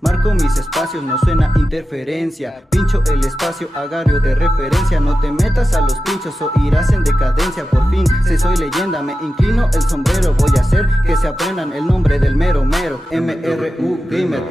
Marco mis espacios, no suena interferencia Pincho el espacio, agario de referencia No te metas a los pinchos o irás en decadencia Por fin, se soy leyenda, me inclino el sombrero Voy a hacer que se aprendan el nombre del mero mero MRU Gamer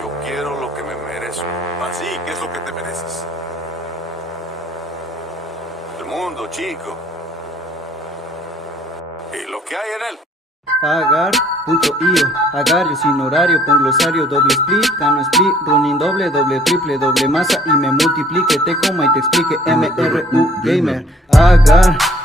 Yo quiero lo que me merezco. Así, ¿qué es lo que te mereces? El mundo, chico. Y lo que hay en él. Agar.io, agario sin horario, pon glosario, doble split, cano split, running doble, doble triple, doble masa y me multiplique, te coma y te explique, MRU Gamer.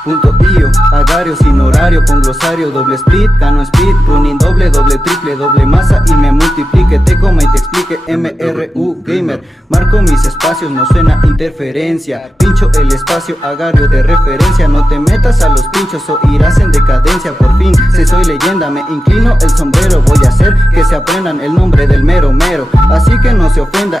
Agar.io, agario sin horario, pon glosario, doble split, cano split, running doble, doble triple, doble masa y me multiplique, te coma y te explique, MRU Gamer. Marco mis espacios, no suena interferencia, pincho el espacio, agario de referencia, no te metas a los pinchos o irás en decadencia, por fin, se soy leyenda, me inclino el sombrero Voy a hacer que se aprendan el nombre del mero mero Así que no se ofenda,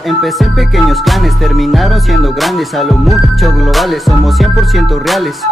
empecé en pequeños clanes Terminaron siendo grandes, a lo mucho globales Somos 100% reales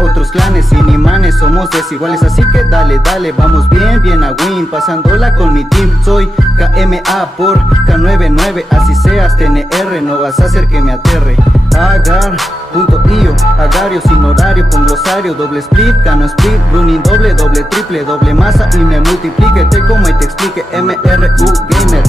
otros clanes sin imanes somos desiguales Así que dale, dale, vamos bien, bien a win Pasándola con mi team, soy KMA por K99 Así seas TNR, no vas a hacer que me aterre Agar.io, agario sin horario, pon glosario, doble split, cano split, running doble, doble triple, doble masa y me multiplique, te como y te explique, MRU Gamer.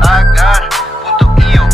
Agar.io,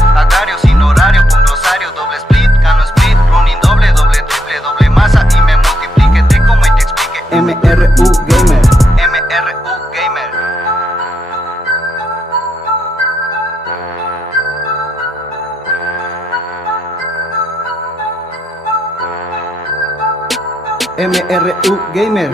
MRU Gamer.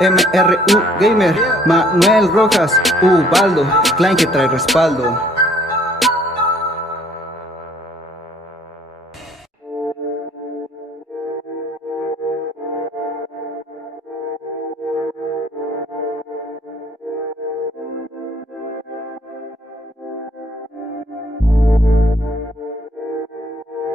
MRU Gamer. Manuel Rojas. Ubaldo. Klein que trae respaldo.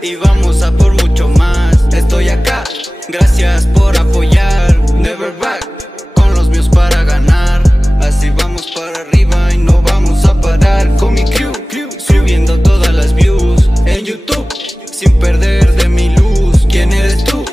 Y vamos a por mucho más. Estoy acá, gracias por apoyar. Never back, con los míos para ganar. Así vamos para arriba y no vamos a parar. Con mi crew, subiendo todas las views en YouTube, sin perder de mi luz. ¿Quién eres tú?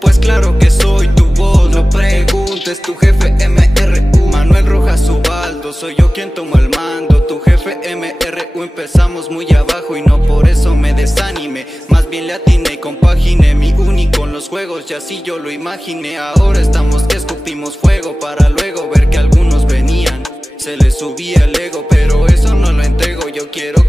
Pues claro que soy tu voz. No preguntes, tu jefe MRU. Manuel Rojas Ubaldo, soy yo quien tomo el mando. Tu jefe MRU empezamos muy abajo y no por eso me desanime. Bien le atiné y compaginé mi uni con los juegos y así yo lo imaginé. Ahora estamos que escupimos fuego para luego ver que algunos venían. Se les subía el ego, pero eso no lo entrego. Yo quiero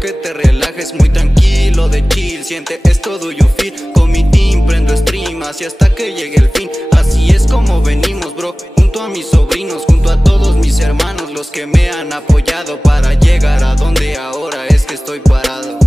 que te relajes muy tranquilo de chill. Siente esto, do you feel? Con mi team prendo stream así hasta que llegue el fin. Así es como venimos, bro. Junto a mis sobrinos, junto a todos mis hermanos, los que me han apoyado para llegar a donde ahora es que estoy parado.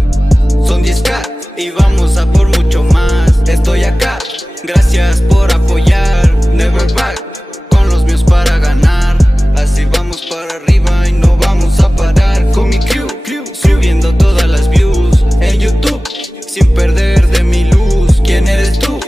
Son 10k y vamos a por mucho más. Estoy acá, gracias por apoyar. Never back, con los míos para ganar. Así vamos para arriba y no vamos a parar. Con mi crew, subiendo todas las views en YouTube, sin perder de mi luz. ¿Quién eres tú?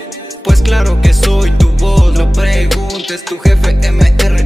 Pues claro que soy tu voz. No preguntes, tu jefe MRU.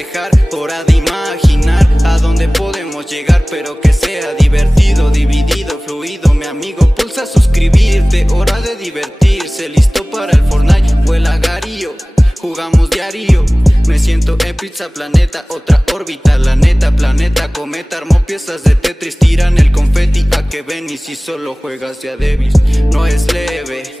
Festejar hora de imaginar a dónde podemos llegar, pero que sea divertido, dividido, fluido. Mi amigo, pulsa suscribirte, hora de divertirse, listo para el Fortnite, vuela Gario, jugamos diario. Me siento en Pizza Planeta, otra órbita, la neta, planeta, cometa, armó piezas de Tetris, tiran el confeti a que ven y si solo juegas ya Davis, no es leve.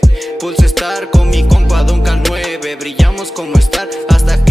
Pulse estar con mi compa Don K9, brillamos como estar hasta que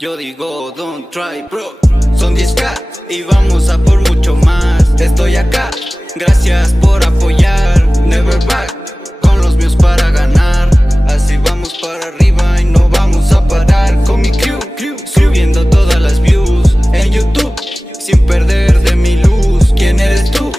Yo digo, don't try, bro. Son 10k y vamos a por mucho más. Estoy acá, gracias por apoyar. Never back, con los míos para ganar. Así vamos para arriba y no vamos a parar. Con mi crew, crew, subiendo todas las views en YouTube, sin perder de mi luz. ¿Quién eres tú?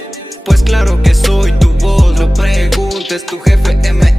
Pues claro que soy tu voz. Lo preguntes tu jefe MRU.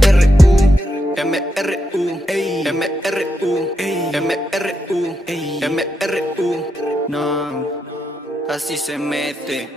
Así se mete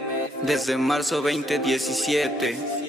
desde marzo 2017.